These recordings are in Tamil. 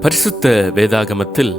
பரிசுத்த வேதாகமத்தில்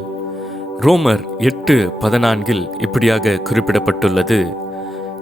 ரோமர் எட்டு பதினான்கில் இப்படியாக குறிப்பிடப்பட்டுள்ளது.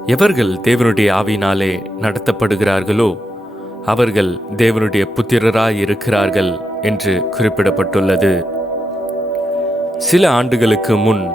எவர்கள் தேவனுடைய ஆவியினாலே நடத்தப்படுகிறார்களோ அவர்கள் தேவனுடைய புத்திரராய் இருக்கிறார்கள் என்று குறிப்பிடப்பட்டுள்ளது. சில ஆண்டுகளுக்கு முன்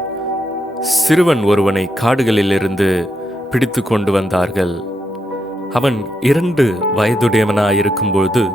சிறுவன் ஒருவனை காடுகளிலிருந்து பிடித்து கொண்டு வந்தார்கள். அவன் இரண்டு வயதுடையவனாயிருக்கும்போது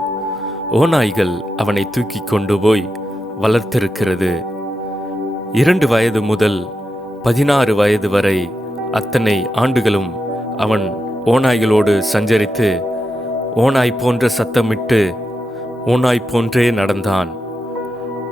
ஓநாய்கள் அவனை தூக்கி கொண்டு போய் வளர்த்திருக்கிறது. இரண்டு வயது முதல் பதினாறு வயது வரை அத்தனை ஆண்டுகளும் அவன் ஓநாய்களோடு சஞ்சரித்து ஓநாய் போன்ற சத்தமிட்டு ஓநாய் போன்றே நடந்தான்.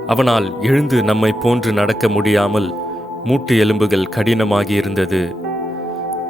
அவனால் எழுந்து நம்மை போன்று நடக்க முடியாமல் மூட்டு எலும்புகள் கடினமாகி இருந்தது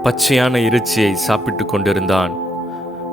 பச்சையான இறைச்சியை சாப்பிட்டு கொண்டிருந்தான்.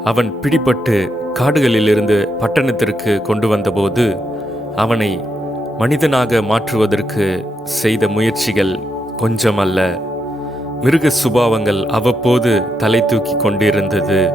அவன் பிடிபட்டு காடுகளிலிருந்து பட்டணத்திற்கு கொண்டு வந்தபோது அவனை மனிதனாக மாற்றுவதற்கு செய்த முயற்சிகள் கொஞ்சமல்ல. மிருக சுபாவங்கள் அவ்வப்போது தலை தூக்கி கொண்டிருந்தது.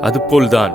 அதுபோல்தான்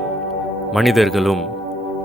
மனிதர்களும்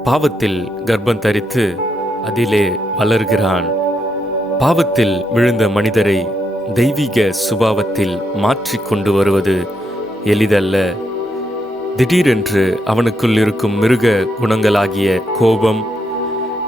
பாவத்தில் கர்ப்பம் தரித்து அதிலே வளர்கிறான். பாவத்தில் விழுந்த மனிதரை தெய்வீக சுபாவத்தில் மாற்றிக் கொண்டு வருவது எளிதல்ல. திடீரென்று அவனுக்குள் இருக்கும் மிருக குணங்களாகிய கோபம்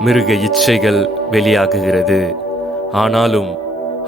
மிருக இச்சைகள் வெளியாகுகிறது. ஆனாலும்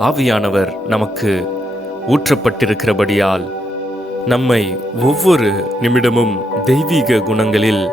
ஆவியானவர் நமக்கு ஊற்றப்பட்டிருக்கிறபடியால் நம்மை ஒவ்வொரு நிமிடமும் தெய்வீக குணங்களில்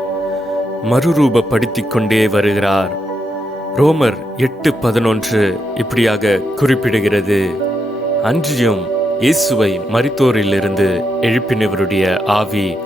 மறுரூபப்படுத்திக் கொண்டே வருகிறார். ரோமர் எட்டு பதினொன்று இப்படியாக குறிப்பிடுகிறது. அன்றியும் இயேசுவை மரித்தோரிலிருந்து எழுப்பினவருடைய ஆவி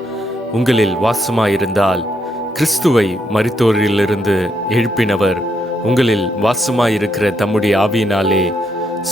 உங்களில் வாசமாயிருந்தால் கிறிஸ்துவை மரித்தோரிலிருந்து எழுப்பினவர் உங்களில் வாசமாயிருக்கிற தம்முடைய ஆவியினாலே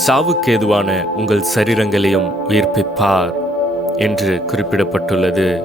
சாவுக்கேதுவான உங்கள் சரீரங்களையும் உயிர்ப்பிப்பார் என்று குறிப்பிடப்பட்டுள்ளது.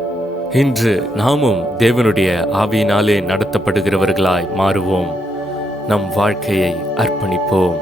இன்று நாமும் தேவனுடைய ஆவியினாலே நடத்தப்படுகிறவர்களாய் மாறுவோம். நம் வாழ்க்கையை அர்ப்பணிப்போம்.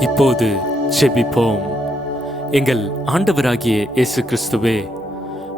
இப்போது செபிப்போம். எங்கள் ஆண்டவராகிய இயேசு கிறிஸ்துவே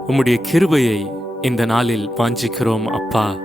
உம்முடைய கிருபையை இந்த நாளில் வாஞ்சிக்கிறோம் அப்பா.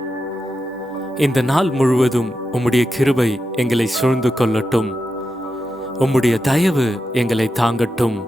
இந்த நாள் முழுவதும் உம்முடைய கிருபை எங்களை சூழ்ந்து கொள்ளட்டும். உம்முடைய தயவு எங்களை தாங்கட்டும்.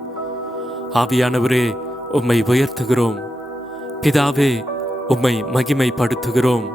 ஆவியானவரே உம்மை உயர்த்துகிறோம். பிதாவே உம்மை மகிமைப்படுத்துகிறோம்.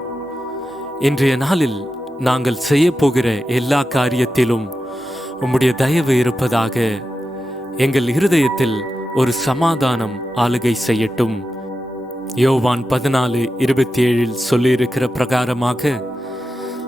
இன்றைய நாளில் நாங்கள் செய்ய போகிற எல்லா காரியத்திலும் உம்முடைய தயவு இருப்பதாக எங்கள் இருதயத்தில் ஒரு சமாதானம் ஆளுகை செய்யட்டும். யோவான் பதினாலு இருபத்தி ஏழில் சொல்லியிருக்கிற பிரகாரமாக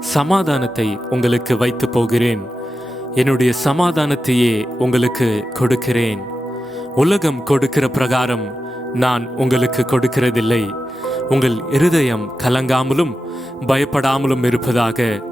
சமாதானத்தை உங்களுக்கு வைத்து போகிறேன். என்னுடைய சமாதானத்தையே உங்களுக்கு கொடுக்கிறேன். உலகம் கொடுக்கிற பிரகாரம் நான் உங்களுக்கு கொடுக்கிறதில்லை. உங்கள் இருதயம் கலங்காமலும் பயப்படாமலும் இருப்பதாக.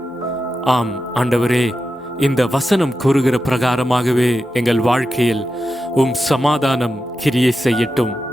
ஆம் ஆண்டவரே இந்த வசனம் கூறுகிற பிரகாரமாகவே எங்கள் வாழ்க்கையில் உம் சமாதானம் கிரியை செய்யட்டும்.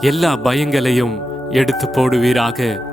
எல்லா பயங்களையும் எடுத்து போடுவீராக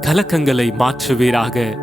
கலக்கங்களை மாற்றுவீராக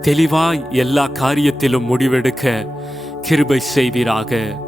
தெளிவாய் எல்லா காரியத்திலும் முடிவெடுக்க கிருபை செய்வீராக.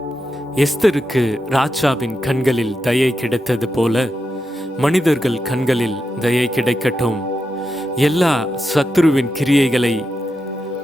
எஸ்தருக்கு ராஜாவின் கண்களில் தயை கிடைத்தது போல மனிதர்கள் கண்களில் தயை கிடைக்கட்டும். எல்லா சத்ருவின் கிரியைகளை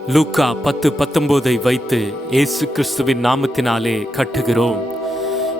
லூக்கா பத்து பத்தொன்பதை வைத்து இயேசு கிறிஸ்துவின் நாமத்தினாலே கட்டுகிறோம்.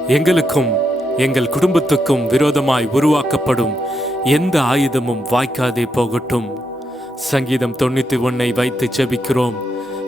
எங்களுக்கும் எங்கள் குடும்பத்துக்கும் விரோதமாய் உருவாக்கப்படும் எந்த ஆயுதமும் வாய்க்காதே போகட்டும். சங்கீதம் தொண்ணூத்தி ஒன்னை வைத்து செபிக்கிறோம்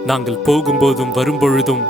நாங்கள் போகும்போதும் வரும்பொழுதும்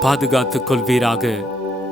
பாதுகாத்துக் கொள்வீராக.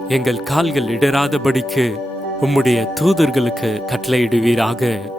எங்கள் கால்கள் இடராதபடிக்கு உம்முடைய தூதர்களுக்கு கட்டளையிடுவீராக.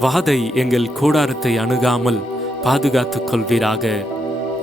வாதை எங்கள் கூடாரத்தை அணுகாமல் பாதுகாத்துக் கொள்வீராக.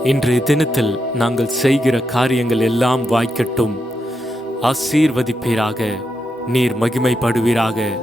இன்றைய தினத்தில் நாங்கள் செய்கிற காரியங்கள் எல்லாம் வாய்க்கட்டும். ஆசீர்வதிப்பீராக. நீர் மகிமைப்படுவீராக.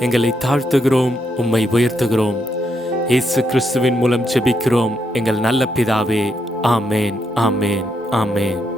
எங்களை தாழ்த்துகிறோம் உம்மை உயர்த்துகிறோம். இயேசு கிறிஸ்துவின் மூலம் செபிக்கிறோம் எங்கள் நல்ல பிதாவே. ஆமேன் ஆமேன் ஆமேன்.